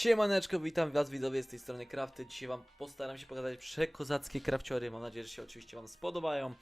Siemaneczko, witam was widzowie z tej strony Crafty. Dzisiaj wam postaram się pokazać przekozackie krafciory. Mam nadzieję, że się oczywiście wam spodobają.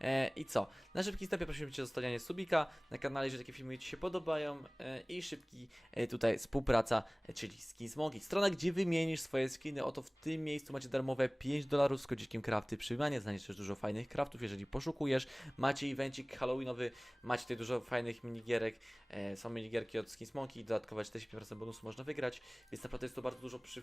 E, I co? Na szybki wstępie prosimy cię o zostawianie subika na kanale, jeżeli takie filmy ci się podobają. E, I szybki e, tutaj współpraca, e, czyli Skin Smogi. Strona, gdzie wymienisz swoje skiny. Oto w tym miejscu macie darmowe 5 dolarów z kodzikiem Crafty przy wymianie. Znajdziesz też dużo fajnych craftów, jeżeli poszukujesz. Macie evencik halloweenowy, macie tutaj dużo fajnych minigierek. E, są minigierki od Skin Smogi, dodatkowe 45% bonusu można wygrać. Więc naprawdę jest to bardzo dużo przy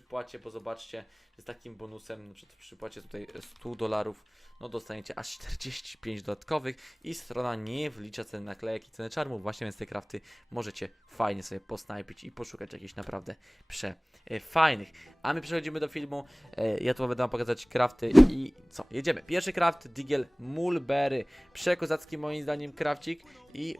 wpłacie, bo zobaczcie, z takim bonusem, na przykład przy wpłacie tutaj 100 dolarów, no dostaniecie aż 45 dodatkowych i strona nie wlicza ceny naklejek i ceny czarmów, właśnie więc te krafty możecie fajnie sobie posnajpić i poszukać jakichś naprawdę prze e, fajnych. A my przechodzimy do filmu, e, ja tu będę wam pokazać krafty i co, jedziemy. Pierwszy kraft, Digel Mulberry, przekozacki moim zdaniem krawcik i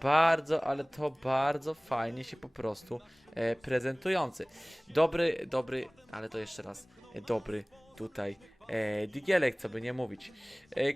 bardzo, ale to bardzo fajnie się po prostu e, prezentujący. Dobry, dobry, ale to jeszcze raz, e, dobry tutaj digielek, co by nie mówić.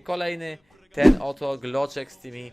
Kolejny, ten oto gloczek z tymi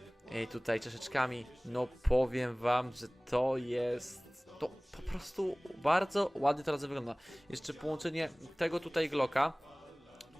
tutaj czaszeczkami, no powiem wam, że to jest, to po prostu bardzo ładnie to razem wygląda. Jeszcze połączenie tego tutaj gloka,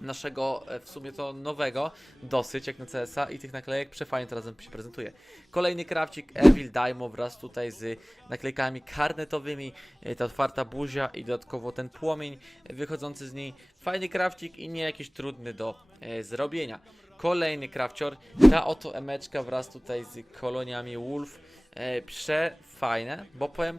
naszego e, w sumie to nowego, dosyć jak na CSa i tych naklejek przefajnie to razem się prezentuje. Kolejny krawcik Evil Daimo wraz tutaj z naklejkami karnetowymi, e, ta otwarta buzia i dodatkowo ten płomień wychodzący z niej. Fajny krawcik i nie jakiś trudny do e, zrobienia. Kolejny krawcior, ta oto emeczka wraz tutaj z koloniami Wolf. E, przefajne, bo powiem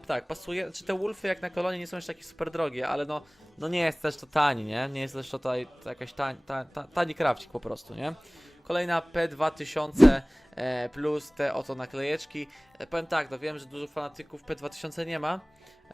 tak, pasuje, czy te Wolfy jak na kolonie nie są jeszcze takie super drogie, ale no, no nie jest też to tani, nie? Nie jest też to to jakaś tani, ta, ta, tani krawcik po prostu, nie? Kolejna P2000 e, plus te oto naklejeczki. E, powiem tak, no wiem, że dużo fanatyków P2000 nie ma,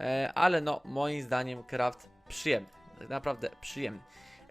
e, ale no moim zdaniem craft przyjemny, naprawdę przyjemny.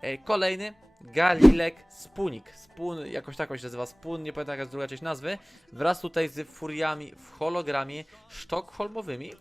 E, kolejny Galilek Spunik. Spun, jakoś się nazywa Spun, nie pamiętam jaka jest druga część nazwy. Wraz tutaj z furiami w hologramie sztokholmowymi,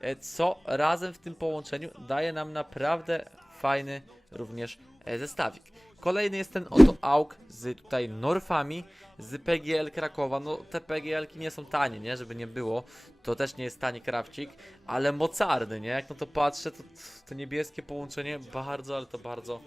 e, co razem w tym połączeniu daje nam naprawdę fajny również e, zestawik. Kolejny jest ten oto AUK z tutaj Norfami, z PGL Krakowa. No te PGL-ki nie są tanie, nie? Żeby nie było. To też nie jest tani krawcik, ale mocarny, nie? Jak na to patrzę, to to niebieskie połączenie bardzo, ale to bardzo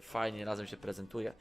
fajnie razem się prezentuje.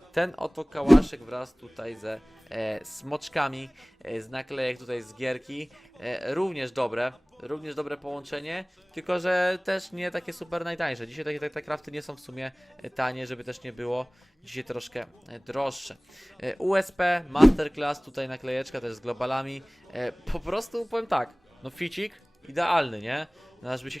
Ten oto kałaszek wraz tutaj ze e, smoczkami, e, z naklejek tutaj z gierki, e, również dobre, również dobre połączenie, tylko że też nie takie super najtańsze. Dzisiaj takie, takie, te crafty nie są w sumie e, tanie, żeby też nie było. Dzisiaj troszkę e, droższe. E, USP, Masterclass, tutaj naklejeczka też z globalami. E, po prostu powiem tak, no ficik idealny, nie? No, aż by się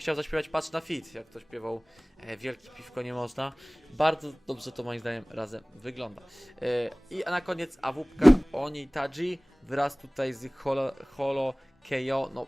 chciał zaśpiewać patrz na fit, jak to śpiewał e, Wielki Piwko nie można. Bardzo dobrze to moim zdaniem razem wygląda. E, I na koniec awupka Oni Taji wraz tutaj z Holo, holo Keio, no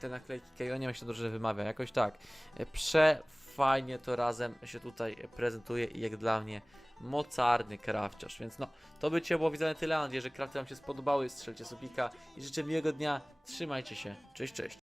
te naklejki Keio nie wiem jak się dobrze wymawia, jakoś tak. E, Przefajnie to razem się tutaj prezentuje i jak dla mnie mocarny krawciarz, więc no to by Cię było widzone tyle, mam nadzieję, że krafty Wam się spodobały, strzelcie subika i życzę miłego dnia, trzymajcie się, cześć, cześć.